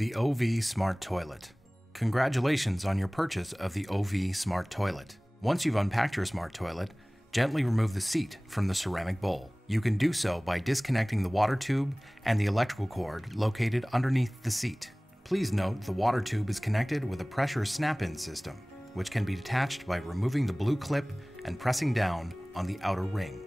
The Ove Smart Toilet. Congratulations on your purchase of the Ove Smart Toilet. Once you've unpacked your smart toilet, gently remove the seat from the ceramic bowl. You can do so by disconnecting the water tube and the electrical cord located underneath the seat. Please note the water tube is connected with a pressure snap-in system, which can be detached by removing the blue clip and pressing down on the outer ring.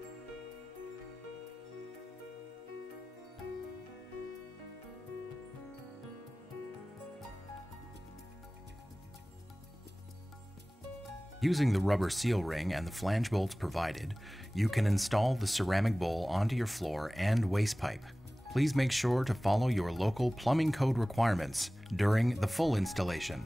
Using the rubber seal ring and the flange bolts provided, you can install the ceramic bowl onto your floor and waste pipe. Please make sure to follow your local plumbing code requirements during the full installation.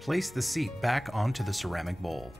Place the seat back onto the ceramic bowl.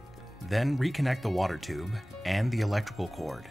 Then reconnect the water tube and the electrical cord.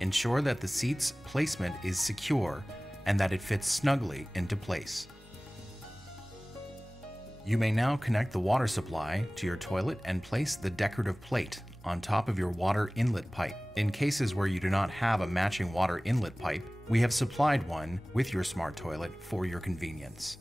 Ensure that the seat's placement is secure and that it fits snugly into place. You may now connect the water supply to your toilet and place the decorative plate on top of your water inlet pipe. In cases where you do not have a matching water inlet pipe, we have supplied one with your smart toilet for your convenience.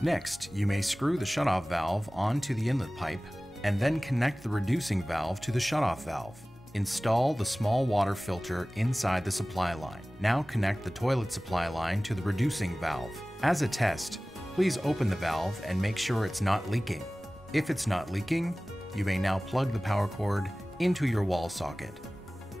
Next, you may screw the shutoff valve onto the inlet pipe and then connect the reducing valve to the shutoff valve. Install the small water filter inside the supply line. Now connect the toilet supply line to the reducing valve. As a test, Please open the valve and make sure it's not leaking. If it's not leaking, you may now plug the power cord into your wall socket.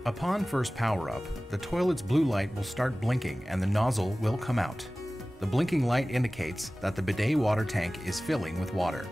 Upon first power up, the toilet's blue light will start blinking and the nozzle will come out. The blinking light indicates that the bidet water tank is filling with water.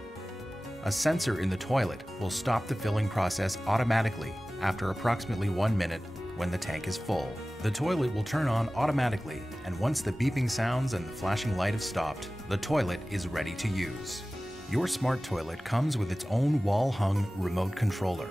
A sensor in the toilet will stop the filling process automatically after approximately one minute when the tank is full. The toilet will turn on automatically, and once the beeping sounds and the flashing light have stopped, the toilet is ready to use. Your smart toilet comes with its own wall-hung remote controller.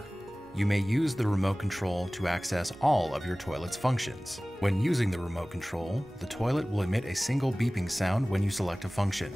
You may use the remote control to access all of your toilet's functions. When using the remote control, the toilet will emit a single beeping sound when you select a function.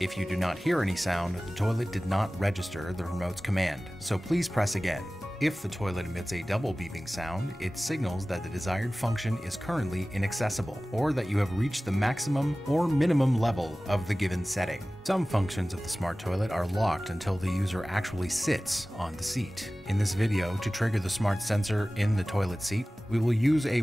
If you do not hear any sound, the toilet did not register the remote's command, so please press again. If the toilet emits a double beeping sound, it signals that the desired function is currently inaccessible, or that you have reached the maximum or minimum level of the given setting. Some functions of the smart toilet are locked until the user actually sits on the seat. In this video, to trigger the smart sensor in the toilet seat, we will use a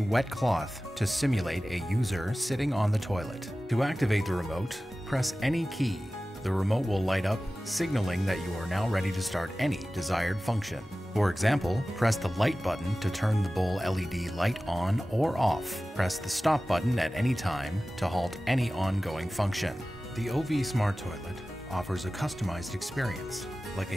wet cloth to simulate a user sitting on the toilet. To activate the remote, press any key. The remote will light up, signaling that you are now ready to start any desired function. For example, press the light button to turn the bowl LED light on or off. Press the stop button at any time to halt any ongoing function. The Ove Smart Toilet offers a customized experience, like a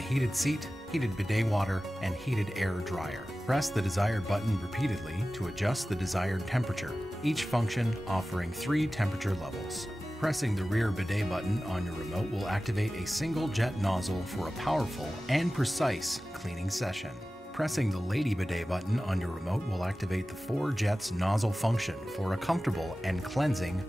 heated seat, heated bidet water, and heated air dryer. Press the desired button repeatedly to adjust the desired temperature, each function offering three temperature levels. Pressing the rear bidet button on your remote will activate a single jet nozzle for a powerful and precise cleaning session. Pressing the Lady Bidet button on your remote will activate the 4 Jets nozzle function for a comfortable and cleansing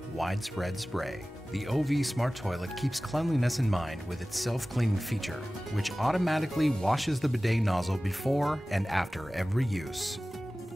widespread spray. The Ove Smart Toilet keeps cleanliness in mind with its self-cleaning feature, which automatically washes the bidet nozzle before and after every use.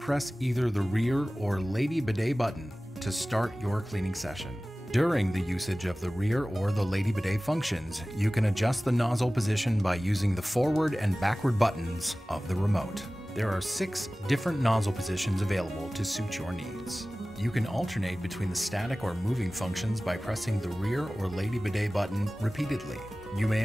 Press either the rear or Lady Bidet button to start your cleaning session. During the usage of the rear or the Lady Bidet functions, you can adjust the nozzle position by using the forward and backward buttons of the remote. There are six different nozzle positions available to suit your needs. You can alternate between the static or moving functions by pressing the rear or Lady Bidet button repeatedly. You may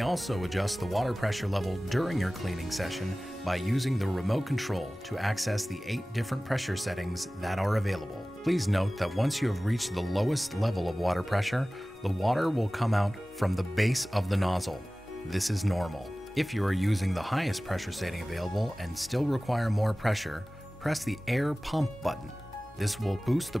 also adjust the water pressure level during your cleaning session by using the remote control to access the eight different pressure settings that are available. Please note that once you have reached the lowest level of water pressure, the water will come out from the base of the nozzle. This is normal. If you are using the highest pressure setting available and still require more pressure, press the air pump button. This will boost the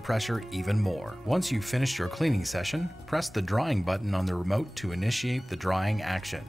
pressure even more. Once you've finished your cleaning session, press the drying button on the remote to initiate the drying action.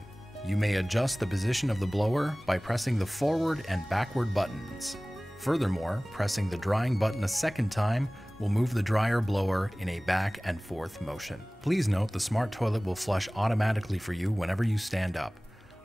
You may adjust the position of the blower by pressing the forward and backward buttons. Furthermore, pressing the drying button a second time will move the dryer blower in a back and forth motion. Please note the smart toilet will flush automatically for you whenever you stand up.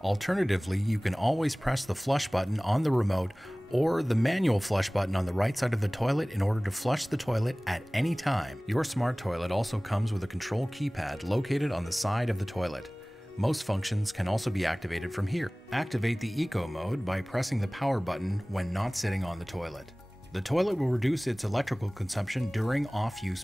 Alternatively, you can always press the flush button on the remote or the manual flush button on the right side of the toilet in order to flush the toilet at any time. Your smart toilet also comes with a control keypad located on the side of the toilet. Most functions can also be activated from here. Activate the eco mode by pressing the power button when not sitting on the toilet. The toilet will reduce its electrical consumption during off-use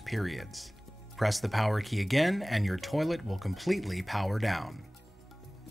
periods. Press the power key again and your toilet will completely power down.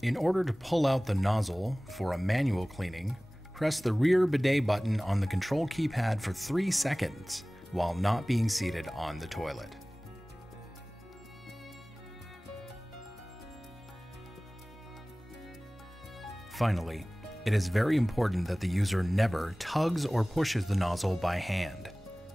In order to pull out the nozzle for a manual cleaning, press the rear bidet button on the control keypad for 3 seconds while not being seated on the toilet. Finally, it is very important that the user never tugs or pushes the nozzle by hand.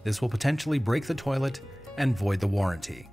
This will potentially break the toilet and void the warranty.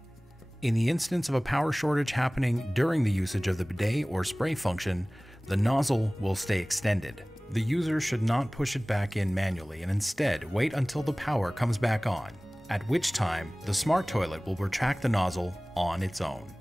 In the instance of a power shortage happening during the usage of the bidet or spray function, the nozzle will stay extended. The user should not push it back in manually and instead wait until the power comes back on, at which time the smart toilet will retract the nozzle on its own.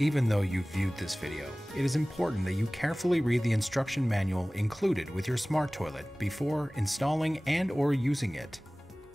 Even though you've viewed this video, it is important that you carefully read the instruction manual included with your smart toilet before installing and or using it.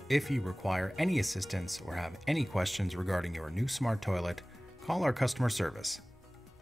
If you require any assistance or have any questions regarding your new smart toilet, call our customer service.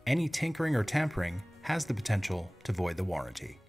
Any tinkering or tampering has the potential to void the warranty.